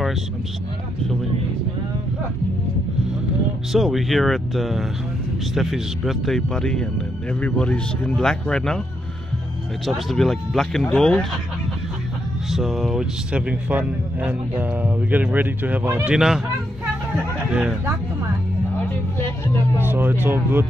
No I'm just filming. So we're here at uh, Steffi's birthday party, and, and everybody's in black right now. It's supposed to be like black and gold. So we're just having fun, and uh, we're getting ready to have our dinner. Yeah. So it's all good.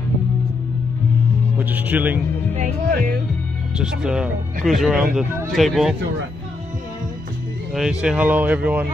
We're just chilling, Thank you. just uh, cruise around the table. Hey, say hello, everyone.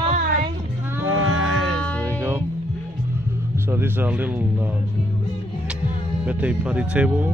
So this is our little um, birthday party table.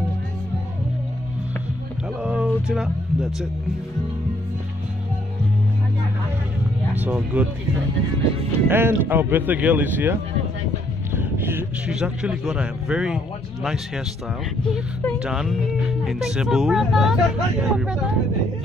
Hello, Tina. That's it. It's all good. And our birthday girl is here. She, she's actually got a very nice hairstyle done in Cebu. We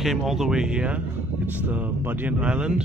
came all the way here. It's the Badian Island.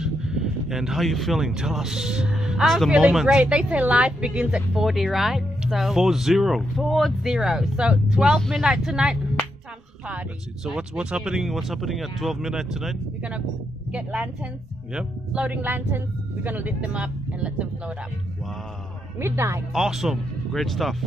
And how are you feeling? Tell us. It's I'm the feeling moment. great. They say life begins at 40, right? So Four zero. four zero. So 12 midnight tonight, time to party. That's it. So what's what's happening? What's happening at 12 midnight tonight? We're gonna get lanterns, Yep. floating lanterns. We're gonna lit them up and let them float up. Wow. Midnight. Awesome. Great stuff.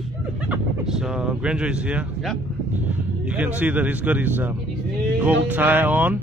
So Granger is here. Yep. You can see that he's got his um, gold tie on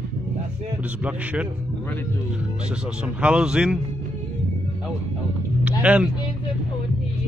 with his black shirt. I'm ready to. It's just uh, awesome. Halosin. Out, out. And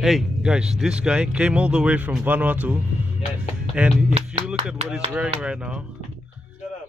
hey guys, this guy came all the way from Vanuatu. Yes. And if you look at what he's wearing right now,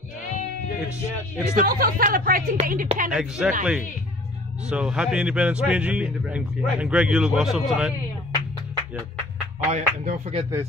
it's it's It's the also celebrating the independence. exactly. So happy Independence Happy PNG Independence, and, PNG. and Greg, you look awesome tonight. tonight. Yep. Oh yeah, and don't forget this.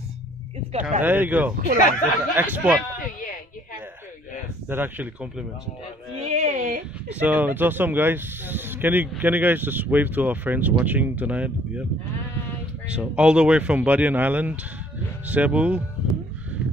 It's got Come that. There you go. Got the export yeah, you have to, yeah. That actually compliments it. Oh, yeah. So it's awesome, guys. Can you can you guys just wave to our friends watching tonight? Yep. So all the way from Badian Island, Cebu,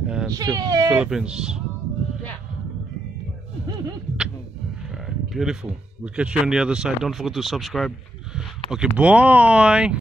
and Phil- Cheers. Philippines. Alright, beautiful. We'll catch you on the other side. Don't forget to subscribe. Okay, bye.